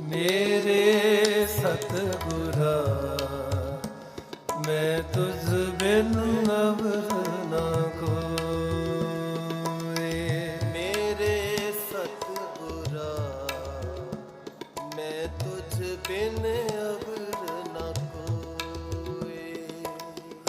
ਮੇਰੇ ਸਤਿਗੁਰਾ ਮੈਂ ਤੁਝ ਬਿਨ ਅਵਰ ਨਾ ਕੋਏ ਮੇਰੇ ਸਤਿਗੁਰਾ ਮੈਂ ਤੁਝ ਬਿਨ ਅਵਰ ਨਾ ਕੋਏ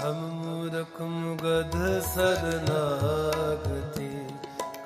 ਹਮ ਮੂਰਖ ਮੁਗਧ ਸਰਨਾਗਤੀ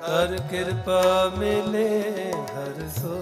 ਕਰ ਕਿਰਪਾ ਮਿਲੇ ਹਰ ਸੋ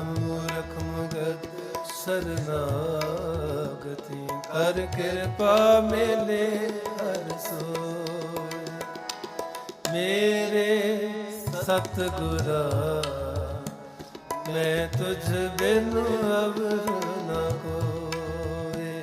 ਮੂਰਖ ਗਤ ਸਰਨਾਗਤੀ ਕਰ ਕਿਰਪਾ ਮੇਲੇ, ਹਰ ਸੋ ਮੇਰੇ ਸਤ ਗੁਰਾ ਮੈਂ ਤੁਝ ਬਿਨ ਅਵਰ ਨਾ ਕੋਏ।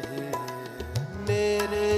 ਮੇਰੇ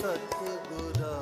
ਸਤ ਗੁਰਾ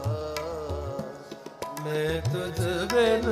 ਮੈਂ ਤੁਝ ਬਿਨ